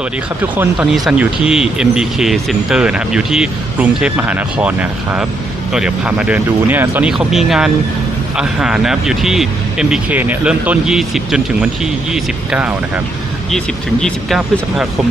สวัสดีครับทุกคนตอนนี้ซันอยู่ที่ MBK Center นะครับอยู่ที่กรุงเทพมหานครนะครับก็เดี๋ยวพามาเดินดูเนี่ยตอนนี้เขามีงานอาหารนะครับอยู่ที่ MBK เนี่ยเริ่มต้น 20 จนถึงวันที่ 29 นะครับ 20 ถึง 29 พฤษภาคม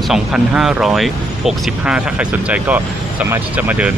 2565 ถ้าใครสนใจก็สามารถที่จะมาเดิน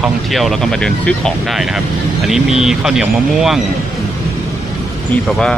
ท่องเที่ยวแล้วก็มาเดินซื้อของได้นะครับ อันนี้มีข้าวเหนียวมะม่วง มีแบบว่า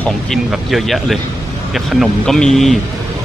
ของกินแบบเยอะแยะเลยเดี๋ยวขนมก็มี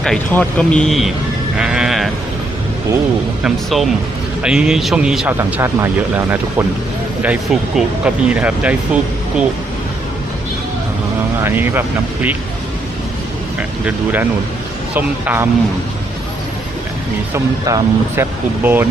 ไก่ทอดก็มี อ่าโอ้น้ำส้ม อันนี้ช่วงนี้ชาวต่างชาติมาเยอะแล้วนะทุกคน ไดฟูกุก็มีนะครับ ไดฟูกุอ่าอันนี้แบบน้ำพริกเดี๋ยวดูด้านนู้นส้มตำมีส้มตำแซ่บอุบล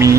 มี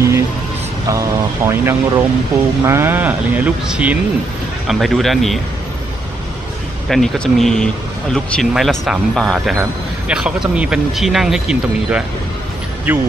ออหอยนางรมปูม้าอะไรเงี้ยลูกชิ้นอะไปดูด้านนี้ ด้านนี้ก็จะมีลูกชิ้นไม้ละสามบาทนะครับ เนี่ยเขาก็จะมีเป็นที่นั่งให้กินตรงนี้ด้วย อยู่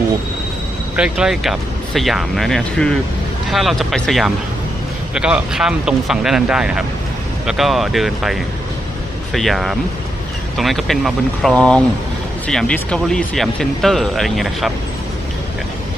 ใกล้ๆกับสยามนะเนี่ยคือถ้าเราจะไปสยาม แล้วก็ข้ามตรงฝั่งด้านนั้นได้นะครับ แล้วก็เดินไปสยาม ตรงนั้นก็เป็นมาบนคลอง สยามดิสคัฟเวอรี่สยามเซ็นเตอร์อะไรเงี้ยนะครับ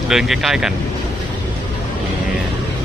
เดินใกล้ๆกัน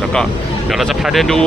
แล้วก็เดี๋ยวเราจะพาเดินดู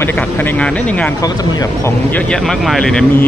บรรยากาศภายในงานในงานเขาก็จะมีแบบของเยอะแยะมากมายเลยเนี่ยมี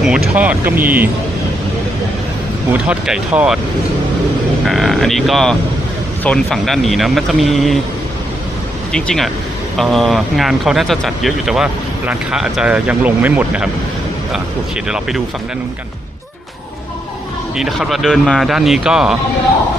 หมูทอดก็มี หมูทอดไก่ทอดอ่าอันนี้ก็โซนฝั่งด้านนี้นะมันจะมีจริง ๆอะเอ่องานเขาน่าจะจัดเยอะอยู่แต่ว่าร้านค้าอาจจะยังลงไม่หมดนะครับอ่าโอเคเดี๋ยวเราไปดูฝั่งด้านนู้นกัน นี่นะครับเราเดินมาด้านนี้ก็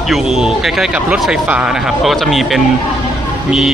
อยู่ใกล้ ๆ กับรถไฟฟ้านะครับเขาก็จะมีเป็นมี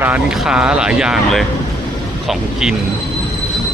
ร้านค้าหลายอย่างเลยของกิน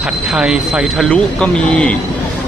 ผัดไทยไฟทะลุก็มี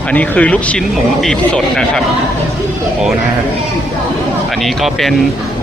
อันนี้คือลูกชิ้นหมูบีบสดนะครับ โอ้นะอันนี้ก็เป็น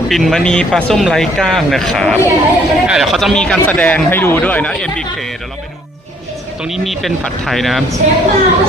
ปินมณีปลาส้มไร้ก้างนะครับเดี๋ยวเขาจะมีการแสดงให้ดูด้วยนะ MBK เดี๋ยวเราไปดู ตรงนี้มีเป็นผัดไทยนะครับ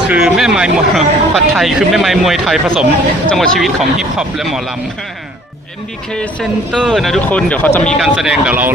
คือแม่ไม้มวยผัดไทยคือแม่ไม้มวยไทยผสม จังหวะชีวิตของฮิปฮอปและหมอลำ MBK Center นะทุกคนเดี๋ยวเขาจะมีการแสดงเดี๋ยวเรา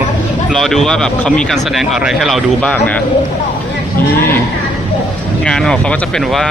รอดูว่าแบบเขามีการแสดงอะไรให้เราดูบ้างนะนี่งานของเขาก็จะเป็นว่า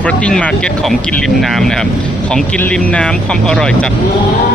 floating market ของกินริมน้ำนะครับ ของกินริมน้ำความอร่อยจาก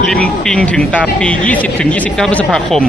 ริมปิงถึงตาปี 20ถึง29 พฤษภาคม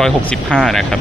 2565 นะครับ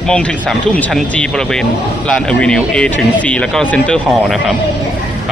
10 โมงถึง 3 ทุ่มชั้นจีบริเวณลานอเวนิว A ถึง C แล้วก็เซ็นเตอร์ฮอลล์นะครับ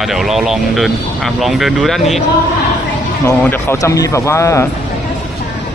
เดี๋ยวเราลองเดินอลองเดินดูด้านนี้เดี๋ยวเขาจะมีแบบว่า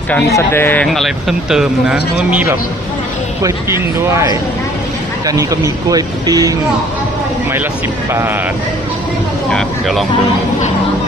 การแสดงอะไรเพิ่มเติมนะมันมีแบบกล้วยปิ้งด้วยด้านนี้ก็มีกล้วยปิ้ง ไม้ละสิบบาทนะเดี๋ยวลองดู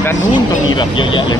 ด้านนู้นก็มีแบบเยอะแยะเลย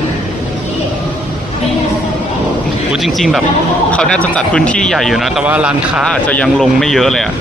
โอ้จริง ๆ แบบเขาน่าจะจัดพื้นที่ใหญ่อยู่นะ แต่ว่าร้านค้าอาจจะยังลงไม่เยอะเลยอะ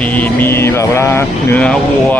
มีมีแบบว่าเนื้อวัว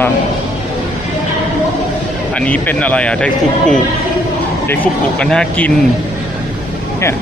อันนี้เป็นอะไรอะไดฟุกุไดฟุกุก็น่ากินเนี่ย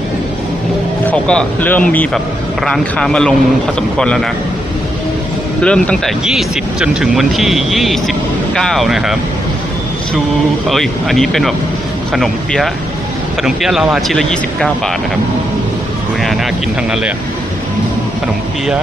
เขาก็เริ่มมีแบบร้านค้ามาลงพอสมควรแล้วนะ เริ่มตั้งแต่ 20 จนถึงวันที่ 29 นะครับซูเอ้ย อันนี้เป็นแบบขนมเปี๊ยะ ขนมเปี๊ยะลาวาชิ้นละ 29 บาทนะครับ ดูนะน่ากินทั้งนั้นเลยขนมเปี๊ยะ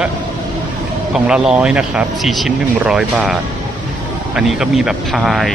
กล่องละร้อยนะครับ4ชิ้น 100 บาท อันนี้ก็มีแบบพาย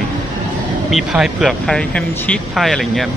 มีพายเปลือกพายแฮมชีสพายอะไรเงี้ย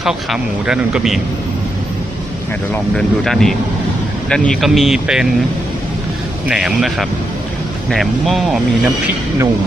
ข้าวขาหมูด้านนู้นก็มีเดี๋ยวลองเดินดูด้านนี้ ด้านนี้ก็มีเป็นแหนมนะครับ แหนมหม้อมีน้ำพริกหนุ่ม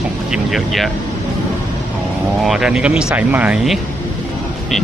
ของกินเยอะแยะ อ๋อด้านนี้ก็มีสายไหม นี่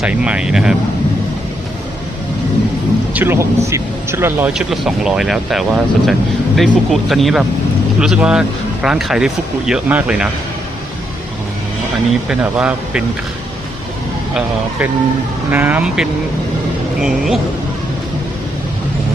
สายไหมนะครับ ชุดละหกสิบชุดละร้อยชุดละสองร้อยแล้ว แต่ว่าสนใจได้ฟุกุตอนนี้แบบ รู้สึกว่าร้านขายได้ฟุกุเยอะมากเลยนะ อ๋อ อันนี้เป็นแบบว่าเป็น เอ่อ เป็นน้ำเป็นหมู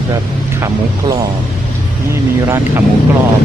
โอ้แบบขาหมูกรอบนี่มีร้านขาหมูกรอบ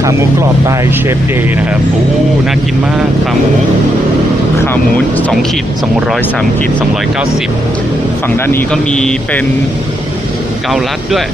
ขาหมูกรอบบายเชฟเดย์นะครับโอ้น่ากินมากขาหมูขาหมูสองขีดสองร้อยสามขีดสองร้อยเก้าสิบฝั่งด้านนี้ก็มีเป็นเกาลัดด้วย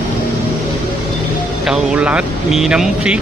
เกาลัดมีน้ำพริก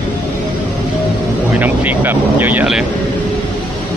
โอ้ยน้ำพริกแบบเยอะแยะเลย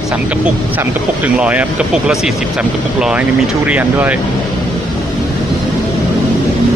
สามกระปุกสามกระปุกถึงร้อยครับกระปุกละสี่สิบสามกระปุกร้อยมีทุเรียนด้วย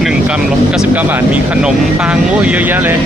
หนึ่งกรัมร้อยเก้าสิบเก้าบาท มีขนมปังโอ้ยเยอะแยะเลย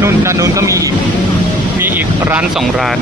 นู่นด้านนู้นก็มีอีก มีอีกร้านสองร้าน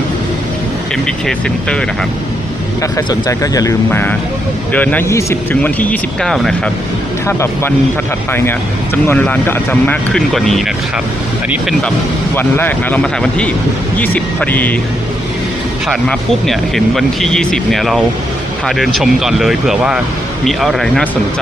MBK Center นะครับ ถ้าใครสนใจก็อย่าลืมมา เดินนะ 20 ถึงวันที่ 29 นะครับ ถ้าแบบวันถัดไปเนี่ยจำนวนร้านก็อาจจะมากขึ้นกว่านี้นะครับ อันนี้เป็นแบบวันแรกนะ เรามาถ่ายวันที่ 20 พอดี ผ่านมาปุ๊บเนี่ย เห็นวันที่ 20 เนี่ยเราพาเดินชมก่อนเลย เผื่อว่ามีอะไรน่าสนใจ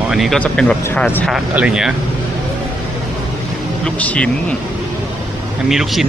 อ๋ออันนี้ก็จะเป็นแบบชาชักอะไรเงี้ย ลูกชิ้น มีลูกชิ้น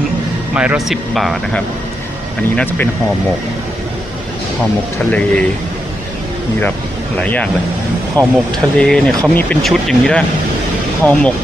ไม้ละสิบบาทนะครับ อันนี้น่าจะเป็นห่อหมก ห่อหมกทะเล มีแบบหลายอย่างเลย ห่อหมกทะเลเนี่ยเขามีเป็นชุดอย่างนี้ด้วย ห่อหมก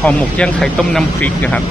ห่อหมกย่างไข่ต้มน้ำพริกนะครับ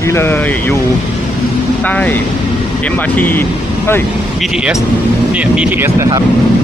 นี่เลยอยู่ใต้ MRT เอ้ย BTS เนี่ย BTS นะครับ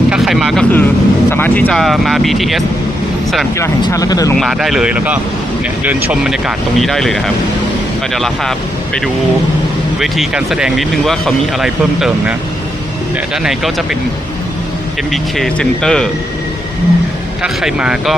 ถ้าใครมาก็คือสามารถที่จะมา BTS สนามกีฬาแห่งชาติแล้วก็เดินลงมาได้เลย แล้วก็เนี่ยเดินชมบรรยากาศตรงนี้ได้เลยนะครับเดี๋ยวเราพาไปดูเวทีการแสดงนิดนึงว่าเขามีอะไรเพิ่มเติมนะเนี่ยด้านในก็จะเป็น MBK Center ถ้าใครมาก็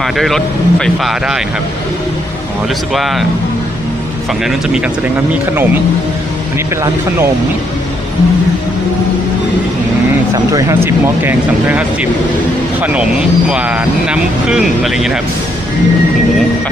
มาด้วยรถไฟฟ้าได้นะครับ อ๋อ รู้สึกว่าฝั่งนั้นจะมีการแสดงแล้วมีขนม อันนี้เป็นร้านขนมสามถ้วยห้าสิบหม้อแกงสามถ้วยห้าสิบ ขนมหวานน้ำผึ้งอะไรอย่างเงี้ยครับโอ้โหไป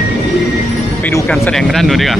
ไปดูการแสดงด้านนู้นดีกว่า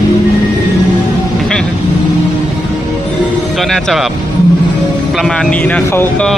ก็น่าจะแบบประมาณนี้นะเขาก็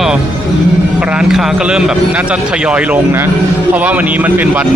ร้านค้าก็เริ่มแบบน่าจะทยอยลงนะ เพราะว่าวันนี้มันเป็นวัน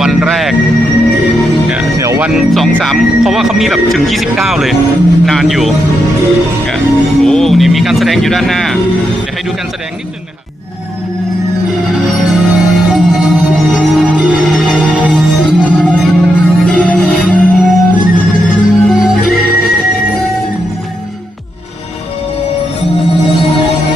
วันแรกเดี๋ยววันสองสามเพราะว่าเขามีแบบถึง 29 เลย นานอยู่ โอ้นี่มีการแสดงอยู่ด้านหน้า เดี๋ยวให้ดูการแสดงนิดนึงนะครับ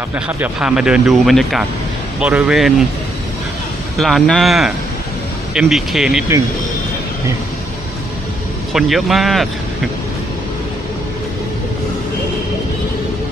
กลับนะครับ เดี๋ยวพามาเดินดูบรรยากาศบริเวณลานหน้า MBK นิดหนึ่ง คนเยอะมาก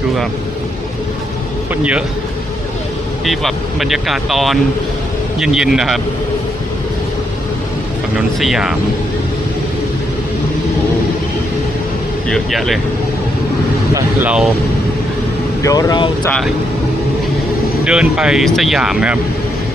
ดูครับ คนเยอะ ที่แบบบรรยากาศตอนเย็นๆนะครับฝั่งนนสยาม เยอะแยะเลย เรา เดี๋ยวเราจะเดินไปสยามนะครับ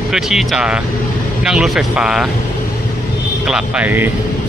เพื่อที่จะนั่งรถไฟฟ้า กลับไป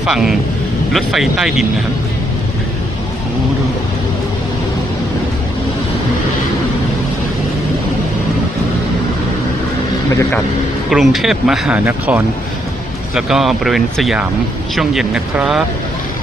ฝั่งรถไฟใต้ดินนะครับโอ้ดูบรรยากาศกรุงเทพมหานคร แล้วก็บริเวณสยามช่วงเย็นนะครับ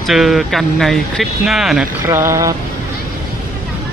เจอกันในคลิปหน้านะครับ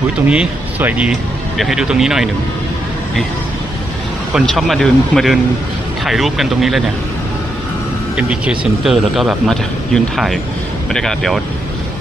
อุ้ยตรงนี้ สวยดี เดี๋ยวให้ดูตรงนี้หน่อยหนึ่งนี่คนชอบมาเดินมาเดินถ่ายรูปกันตรงนี้เลยเนี่ย MBK Center แล้วก็แบบมายืนถ่ายบรรยากาศเดี๋ยว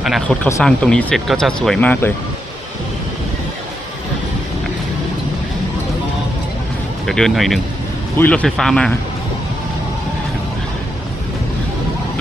อนาคตเขาสร้างตรงนี้เสร็จก็จะสวยมากเลย เดี๋ยวเดินหน่อยหนึ่งอุ้ยรถไฟฟ้ามา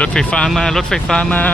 รถไฟฟ้ามารถไฟฟ้ามา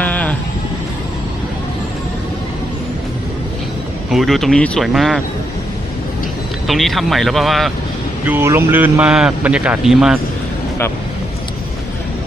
โอ้ดูตรงนี้สวยมาก ตรงนี้ทำใหม่แล้วป่ะว่า ดูล่มลื่นมากบรรยากาศดีมาก แบบ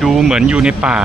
ดูเหมือนอยู่ในป่า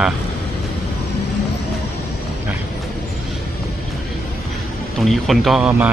ตรงนี้คนก็มา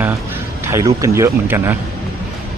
ถ่ายรูปกันเยอะเหมือนกันนะ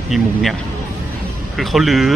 มีมุมเนี่ย คือเขาลื้อ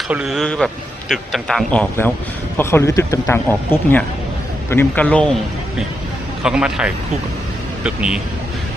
เขาลื้อแบบตึกต่างๆออกแล้วพอเขาลื้อตึกต่างๆออกปุ๊บเนี่ย ตัวนี้มันก็โล่งเนี่ยเขาก็มาถ่ายคู่กับตึกนี้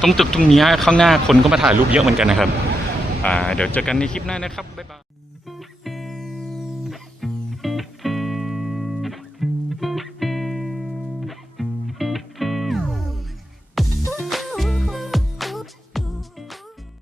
รงตึกตรงนี้ข้างหน้าคนก็มาถ่ายรูปเยอะเหมือนกันนะครับ เดี๋ยวเจอกันในคลิปหน้านะครับ บ๊ายบาย